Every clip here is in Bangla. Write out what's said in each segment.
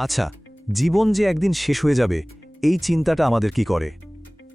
আচ্ছা জীবন যে একদিন শেষ হয়ে যাবে, এই চিন্তাটা আমাদের কি করে?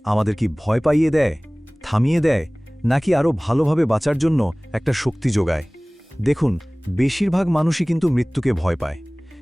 আমাদের কি ভয় পাইয়ে দেয়, থামিয়ে দেয়, নাকি আরও ভালোভাবে বাঁচার জন্য একটা শক্তি যোগায়? দেখুন, বেশিরভাগ মানুষই কিন্তু মৃত্যুকে ভয় পায়।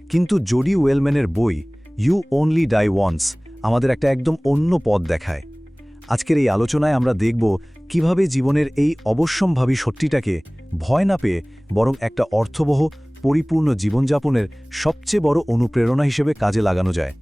কিন্তু জডি ওয়েলম্যানের বই ইউ অনলি ডাই ওয়ান্স আমাদের একটা একদম অন্য পথ দেখায়। আজকের এই আলোচনায় আমরা দেখব কীভাবে জীবনের এই অবশ্যম্ভাবী সত্যিটাকে ভয় না পেয়ে বরং একটা অর্থবহ পরিপূর্ণ জীবনযাপনের সবচেয়ে বড় অনুপ্রেরণা হিসেবে কাজে লাগানো যায়।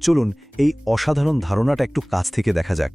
চলুন, এই অসাধারণ ধারণাটা একটু কাছ থেকে দেখা যাক।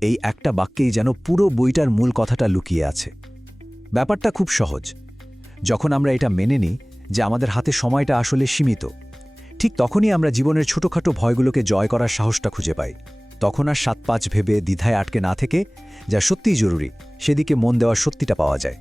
এই একটা বাক্যেই যেন পুরো বইটার মূল কথাটা লুকিয়ে আছে। ব্যাপারটা খুব সহজ। যখন আমরা এটা মেনে নিই যে আমাদের হাতে সময়টা আসলে সীমিত, ঠিক তখনই আমরা জীবনের ছোটোখাটো ভয়গুলোকে জয় করার সাহসটা খুঁজে পাই। তখন আর সাত পাঁচ ভেবে দ্বিধায় আটকে না থেকে যা সত্যিই জরুরি, সেদিকে মন দেওয়ার সত্যিটা পাওয়া যায়।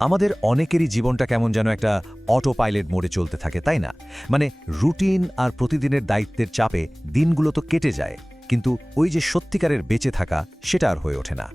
আমাদের অনেকেরই জীবনটা কেমন যেন একটা অটো পাইলট মোডে চলতে থাকে, তাই না? মানে রুটিন আর প্রতিদিনের দায়িত্বের চাপে দিনগুলো তো কেটে যায়, কিন্তু ওই যে সত্যিকারের বেঁচে থাকা সেটা আর হয়ে ওঠে না।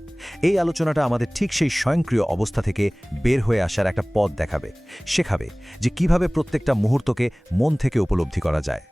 এই আলোচনাটা আমাদের ঠিক সেই স্বয়ংক্রিয় অবস্থা থেকে বের হয়ে আসার একটা পথ দেখাবে, শেখাবে যে কীভাবে প্রত্যেকটা মুহূর্তকে মন থেকে উপলব্ধি করা যায়।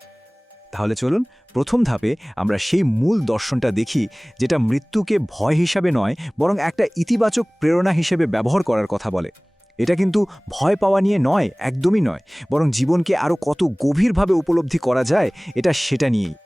তাহলে চলুন প্রথম ধাপে আমরা সেই মূল দর্শনটা দেখি, যেটা মৃত্যুকে ভয় হিসাবে নয়, বরং একটা ইতিবাচক প্রেরণা হিসেবে ব্যবহার করার কথা বলে। এটা কিন্তু ভয় পাওয়া নিয়ে নয়, একদমই নয়, বরং জীবনকে আরও কত গভীরভাবে উপলব্ধি করা যায়, এটা সেটা নিয়েই।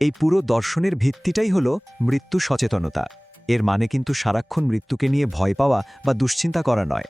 এই পুরো দর্শনের ভিত্তিটাই হলো মৃত্যু সচেতনতা। এর মানে কিন্তু সারাক্ষণ মৃত্যুকে নিয়ে ভয় পাওয়া বা দুশ্চিন্তা করা নয়,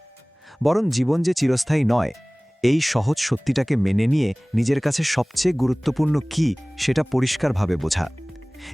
বরং জীবন যে চিরস্থায়ী নয় এই সহজ সত্যিটাকে মেনে নিয়ে নিজের কাছে সবচেয়ে গুরুত্বপূর্ণ কি সেটা পরিষ্কারভাবে বোঝা।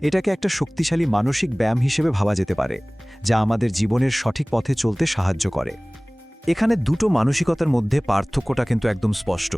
এটাকে একটা শক্তিশালী মানসিক ব্যায়াম হিসেবে ভাবা যেতে পারে, যা আমাদের জীবনের সঠিক পথে চলতে সাহায্য করে। এখানে দুটো মানসিকতার মধ্যে পার্থক্যটা কিন্তু একদম স্পষ্ট।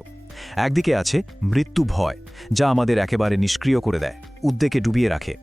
একদিকে আছে মৃত্যু ভয়, যা আমাদের একেবারে নিষ্ক্রিয় করে দেয়, উদ্বেগে ডুবিয়ে রাখে।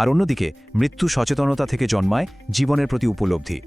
আর অন্যদিকে মৃত্যু সচেতনতা থেকে জন্মায় জীবনের প্রতি উপলব্ধি।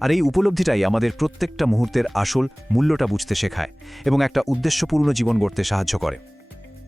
আর এই উপলব্ধিটাই আমাদের প্রত্যেকটা মুহূর্তের আসল মূল্যটা বুঝতে শেখায় এবং একটা উদ্দেশ্যপূর্ণ জীবন গড়তে সাহায্য করে।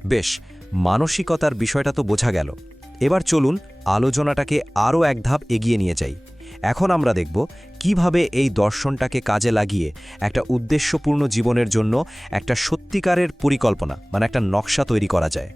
বেশ, মানসিকতার বিষয়টা তো বোঝা গেল। এবার চলুন আলোচনাটাকে আরও এক ধাপ এগিয়ে নিয়ে যাই। এখন আমরা দেখব কীভাবে এই দর্শনটাকে কাজে লাগিয়ে একটা উদ্দেশ্যপূর্ণ জীবনের জন্য একটা সত্যিকারের পরিকল্পনা মানে একটা নকশা তৈরি করা যায়।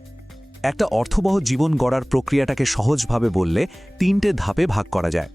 একটা অর্থবহ জীবন গড়ার প্রক্রিয়াটাকে সহজভাবে বললে তিনটে ধাপে ভাগ করা যায়।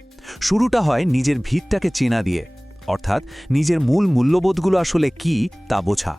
শুরুটা হয় নিজের ভিতটাকে চেনা দিয়ে, অর্থাৎ নিজের মূল মূল্যবোধগুলো আসলে কি তা বোঝা।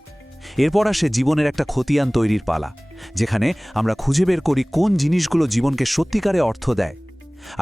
এরপর আসে জীবনের একটা খতিয়ান তৈরির পালা, যেখানে আমরা খুঁজে বের করি কোন জিনিসগুলো জীবনকে সত্যিকারে অর্থ দেয়।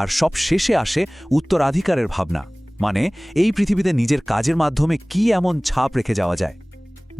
আর সব শেষে আসে উত্তরাধিকারের ভাবনা মানে এই পৃথিবীতে নিজের কাজের মাধ্যমে কি এমন ছাপ রেখে যাওয়া যায়।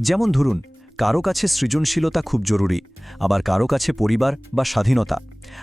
যেমন ধরুন, কারও কাছে সৃজনশীলতা খুব জরুরি, আবার কারও কাছে পরিবার বা স্বাধীনতা।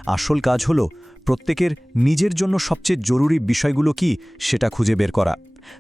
আসল কাজ হল প্রত্যেকের নিজের জন্য সবচেয়ে জরুরি বিষয়গুলো কি সেটা খুঁজে বের করা।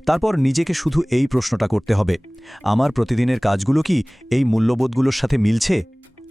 তারপর নিজেকে শুধু এই প্রশ্নটা করতে হবে, আমার প্রতিদিনের কাজগুলো কি এই মূল্যবোধগুলোর সাথে মিলছে?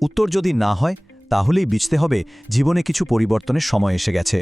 উত্তর যদি না হয়, তাহলেই বুঝতে হবে জীবনে কিছু পরিবর্তনের সময় এসে গেছে।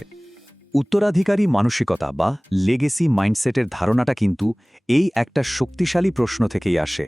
উত্তরাধিকারী মানসিকতা বা লেগেসি মাইন্ডসেটের ধারণাটা কিন্তু এই একটা শক্তিশালী প্রশ্ন থেকেই আসে।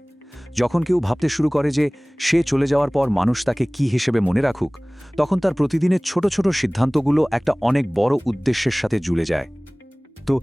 যখন কেউ ভাবতে শুরু করে যে সে চলে যাওয়ার পর মানুষ তাকে কি হিসেবে মনে রাখুক, তখন তার প্রতিদিনের ছোট ছোট সিদ্ধান্তগুলো একটা অনেক বড় উদ্দেশ্যের সাথে জুড়ে যায়। তো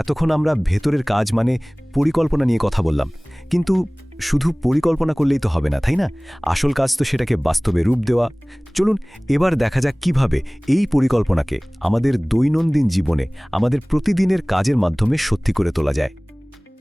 এতক্ষণ আমরা ভেতরের কাজ মানে পরিকল্পনা নিয়ে কথা বললাম, কিন্তু শুধু পরিকল্পনা করলেই তো হবে না, তাই না? আসল কাজ তো সেটাকে বাস্তবে রূপ দেওয়া। চলুন এবার দেখা যাক কীভাবে এই পরিকল্পনাকে আমাদের দৈনন্দিন জীবনে, আমাদের প্রতিদিনের কাজের মাধ্যমে সত্যি করে তোলা যায়।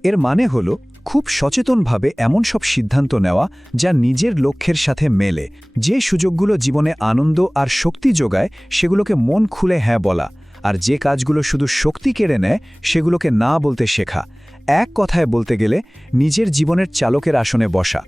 এর মানে হল খুব সচেতনভাবে এমন সব সিদ্ধান্ত নেওয়া যা নিজের লক্ষ্যের সাথে মেলে, যে সুযোগগুলো জীবনে আনন্দ আর শক্তি যোগায়, সেগুলোকে মন খুলে হ্যাঁ বলা, আর যে কাজগুলো শুধু শক্তি কেড়ে নেয়, সেগুলোকে না বলতে শেখা। এক কথায় বলতে গেলে, নিজের জীবনের চালকের আসনে বসা।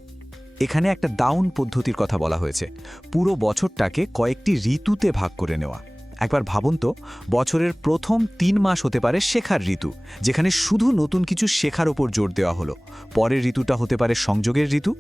এখানে একটা দাউন পদ্ধতির কথা বলা হয়েছে। পুরো বছরটাকে কয়েকটি ঋতুতে ভাগ করে নেওয়া। একবার ভাবুন তো, বছরের প্রথম তিন মাস হতে পারে শেখার ঋতু, যেখানে শুধু নতুন কিছু শেখার ওপর জোর দেওয়া হলো। পরের ঋতুটা হতে পারে সংযোগের ঋতু,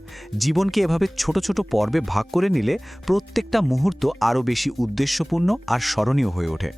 জীবনকে এভাবে ছোট ছোট পর্বে ভাগ করে নিলে প্রত্যেকটা মুহূর্ত আরও বেশি উদ্দেশ্যপূর্ণ আর স্মরণীয় হয়ে ওঠে।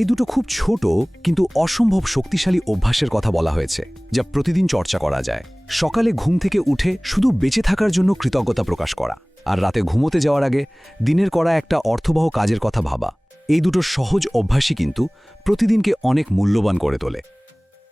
এই দুটো খুব ছোট কিন্তু অসম্ভব শক্তিশালী অভ্যাসের কথা বলা হয়েছে, যা প্রতিদিন চর্চা করা যায়। সকালে ঘুম থেকে উঠে শুধু বেঁচে থাকার জন্য কৃতজ্ঞতা প্রকাশ করা, আর রাতে ঘুমোতে যাওয়ার আগে দিনের করা একটা অর্থবহ কাজের কথা ভাবা। এই দুটো সহজ অভ্যাসই কিন্তু প্রতিদিনকে অনেক মূল্যবান করে তোলে।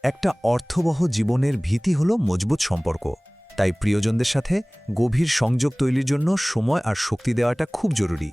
একটা অর্থবহ জীবনের ভীতি হলো মজবুত সম্পর্ক। তাই প্রিয়জনদের সাথে গভীর সংযোগ তৈরির জন্য সময় আর শক্তি দেওয়াটা খুব জরুরি।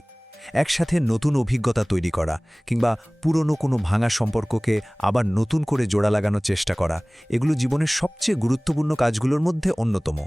একসাথে নতুন অভিজ্ঞতা তৈরি করা কিংবা পুরনো কোনো ভাঙা সম্পর্ককে আবার নতুন করে জোড়া লাগানোর চেষ্টা করা, এগুলো জীবনের সবচেয়ে গুরুত্বপূর্ণ কাজগুলোর মধ্যে অন্যতম।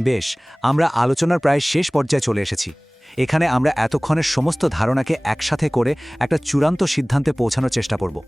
বেশ, আমরা আলোচনার প্রায় শেষ পর্যায়ে চলে এসেছি। এখানে আমরা এতক্ষণের সমস্ত ধারণাকে একসাথে করে একটা চূড়ান্ত সিদ্ধান্তে পৌঁছানোর চেষ্টা করব।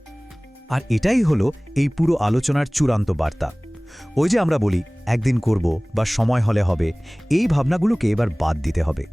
আর এটাই হলো এই পুরো আলোচনার চূড়ান্ত বার্তা। ওই যে আমরা বলি, একদিন করব বা সময় হলে হবে, এই ভাবনাগুলোকে এবার বাদ দিতে হবে।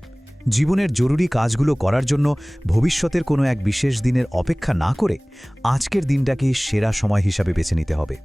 জীবনের জরুরি কাজগুলো করার জন্য ভবিষ্যতের কোনো এক বিশেষ দিনের অপেক্ষা না করে আজকের দিনটাকে সেরা সময় হিসাবে বেছে নিতে হবে।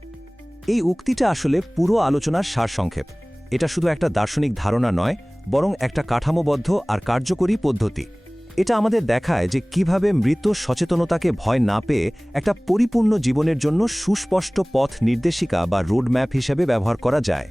এই উক্তিটা আসলে পুরো আলোচনার সারসংক্ষেপ। এটা শুধু একটা দার্শনিক ধারণা নয় বরং একটা কাঠামোবদ্ধ আর কার্যকরী পদ্ধতি। এটা আমাদের দেখায় যে কীভাবে মৃত সচেতনতাকে ভয় না পেয়ে একটা পরিপূর্ণ জীবনের জন্য সুস্পষ্ট পথ নির্দেশিকা বা রোডম্যাপ হিসেবে ব্যবহার করা যায়।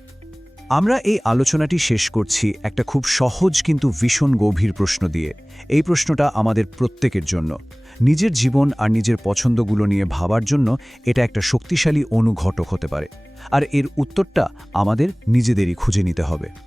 আমরা এই আলোচনাটি শেষ করছি একটা খুব সহজ কিন্তু ভীষণ গভীর প্রশ্ন দিয়ে। এই প্রশ্নটা আমাদের প্রত্যেকের জন্য। নিজের জীবন আর নিজের পছন্দগুলো নিয়ে ভাবার জন্য এটা একটা শক্তিশালী অনুঘটক হতে পারে। আর এর উত্তরটা আমাদের নিজেদেরই খুঁজে নিতে হবে।